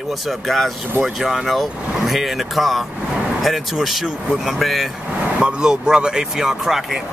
Hey, what's up, guys? It's your boy John O. I'm here in the car, heading to a shoot with my man, my little brother, Affion Crockett,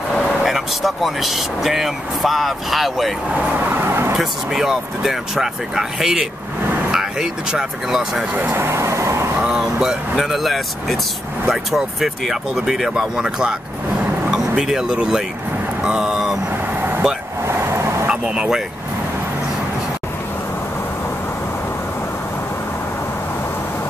and I'm stuck on this damn five highway. Pisses me off the damn traffic. I hate it. I hate the traffic in Los Angeles. Um, but nonetheless, it's like 12:50. I'm supposed to be there by one o'clock. I'm gonna be there a little late, um, but I'm on my way.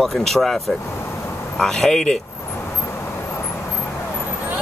Fucking traffic. I hate it.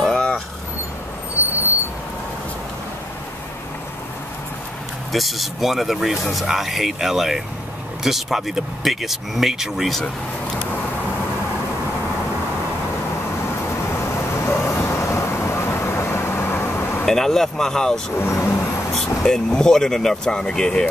Uh, this is one of the reasons I hate LA. This is probably the biggest major reason. And I left my house in more than enough time to get here.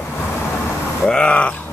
Ah.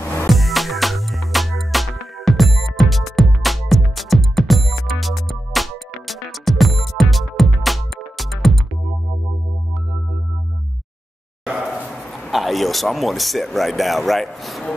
So I'm on the set right now, right?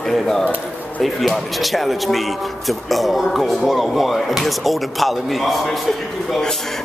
And uh, Affion has challenged me to uh, go one on one against Olden Polynice.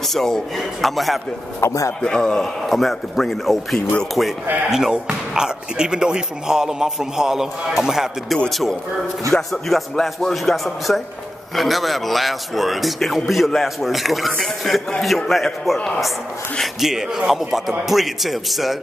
So I'm gonna have to, I'm gonna have to, uh, I'm gonna have to bring in the OP real quick. You know, I, even though he's from Harlem, I'm from Harlem. I'm gonna have to do it to him. You got some, you got some last words? You got something to say? I never have last words. They're gonna be your last words. They're gonna be your last words. Yeah, I'm about to bring it to him, son.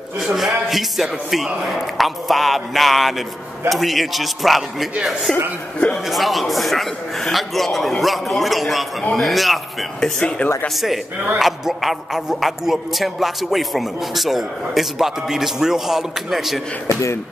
He's seven feet. I'm five nine and three inches, probably. Son. It's on, son. I grew up in the ruck and we don't run from nothing. And see, and like I said, I, bro- I, I, I grew up 10 blocks away from him. So it's about to be this real Harlem connection. And then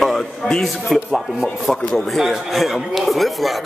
uh, these flip flopping motherfuckers over here, him. Flip flop.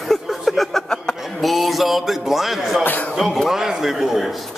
I'm bulls all day, blindly. I'm blindly bulls.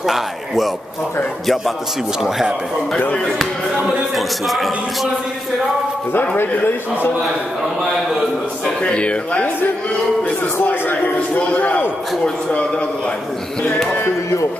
All right, well, y'all about to see what's gonna happen. Duncan bust his ass. Is that regulation, son? Yeah. Last thing blue is this light right here. Just roll it out towards uh, the other light. Philly York.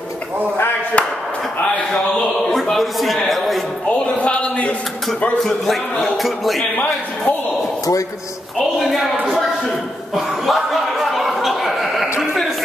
Action. Alright, y'all, look. It's about what is he? LA? Olden Polynice Clip- versus clip late, Domino. clip late. And mind you, hold Lakers. Olden got on church shoe. Two minutes.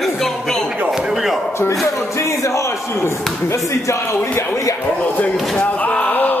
It's gonna go. Here we go. Here we go. He got on jeans and hard shoes. Let's see, John. Oh, what ah, oh, oh, he got? What he got? I'm gonna take it outside.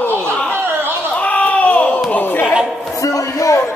Oh, okay. Philly York.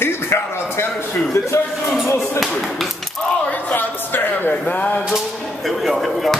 He's got on tennis shoes. The church shoes a little slippery. Oh, he's trying to stab me. Got nines on. Here we go. Here we go.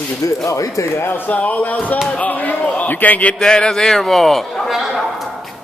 Look at this. Oh, he taking outside, all outside. Uh, Philly York. Uh, uh. You can't get that. That's air ball.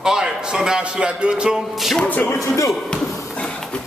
All right, so now should I do it to him? Do it to what you do.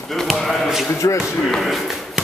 With the dress shoes.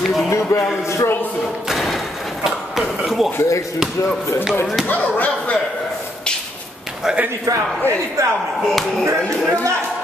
With the New Balance strokes. Come on. The extra jump. Where the ref at? Me. And he found me.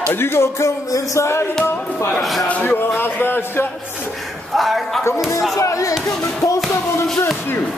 Are you gonna come inside at all? You all outside shots? Come in inside, yeah, come and post up on the dress shoes.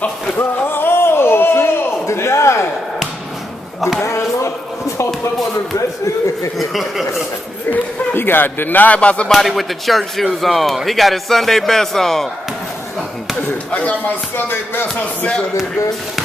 Uh, oh, see? Denied. Denied, no? Up on the best He got denied by somebody with the church shoes on. He got his Sunday best on. I got my Sunday best on Sunday Saturday. best.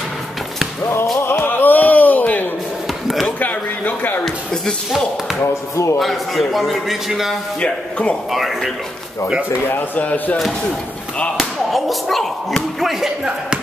Oh, oh, oh. No Kyrie, no Kyrie. It's this floor. Oh, it's the floor. All right, so you want me to beat you now? Yeah, come on. All right, here you go. Oh, you That's- take outside shot too. Oh, what's wrong? You, you ain't hitting nothing.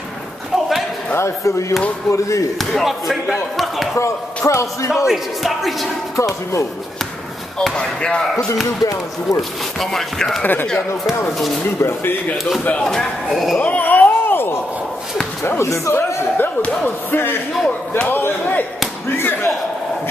Come on, baby. All right, Philly York, what it is? I'm about to take back the record. Crow- Crousey Stop reaching. Mobley. Stop reaching. Crousey Mobley. Oh my God. Put the New Balance to work. Oh my God. You got no balance on the New Balance. He ain't got no balance. Oh, oh. that was impressive. That was that was Philly York That all was- oh. day.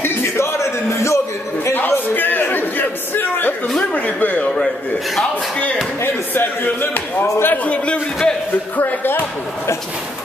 He started in New York and, and, I'm scared. He's getting That's the Liberty Bell right there. I'm scared. and the Statue of Liberty. The Statue of Liberty bet. The crack apple.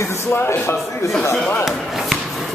You see the slide? I see the slide.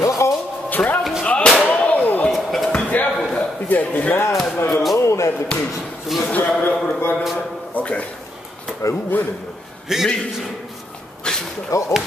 Uh oh, travel. Oh! Be careful with that. He got denied like a loan application. So let's wrap it up with a button on it. Okay. Hey, who winning though? Me. Oh, oh.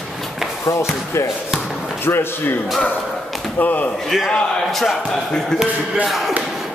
Crossing cats. Dress shoes. Uh, yeah.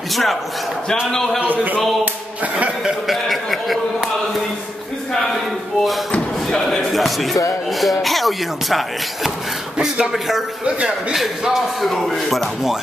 He traveled. John O held his own against the best of Olden Polynice. This comedy was boy. Y'all see? Hell yeah, I'm tired. My stomach hurt, Look at him. He's exhausted over here. but I won.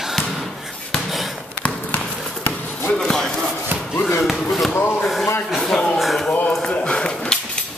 With the mic? With the, with the longest microphone of all time.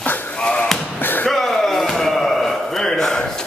Uh, Good. Very nice.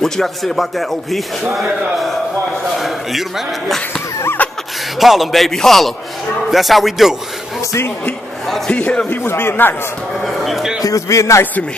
What you got to say about that, OP? Are uh, You the man. Harlem, baby, Harlem. That's how we do. See, he, he hit him. He was being nice. He was being nice to me.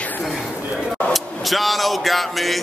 John O got me.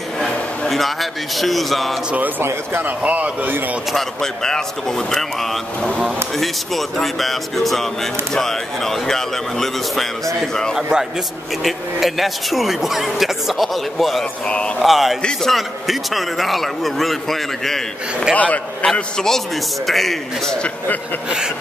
You know, I had these shoes on, so it's like it's kind of hard to you know try to play basketball with them on. He scored three baskets on me. It's like you know you gotta let him live his fantasies out. Uh, right. This, it, and that's truly what. That's all it was. Uh-huh. All right. He so- turned he turned it on like we were really playing a game. And I I- like, and it's supposed to be staged.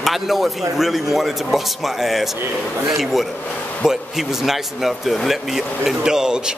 I know if he really wanted to bust my ass, he would have. But he was nice enough to let me indulge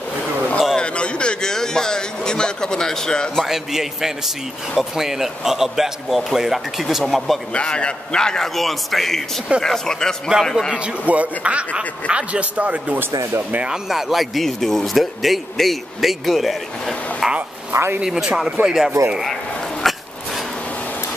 uh, yeah, no, you did good. Yeah, you made a couple nice shots. my NBA fantasy of playing a, a, a basketball player. I could keep this on my bucket list. Now I got now I gotta go on stage. That's what that's my. Now we're gonna now. get you. Well, I, I, I just started doing stand up, man. I'm not like these dudes. They they they, they good at it. I I ain't even trying to play that role.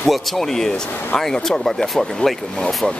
Well, Tony is. I ain't gonna talk about that fucking Laker motherfucker.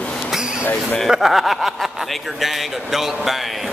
Hey man, Laker gang or don't bang,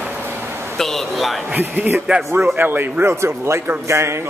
thug life. that real LA, real to Laker gang.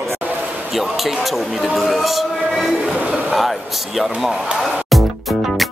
Yo, Kate told me to do this. All right, see y'all tomorrow.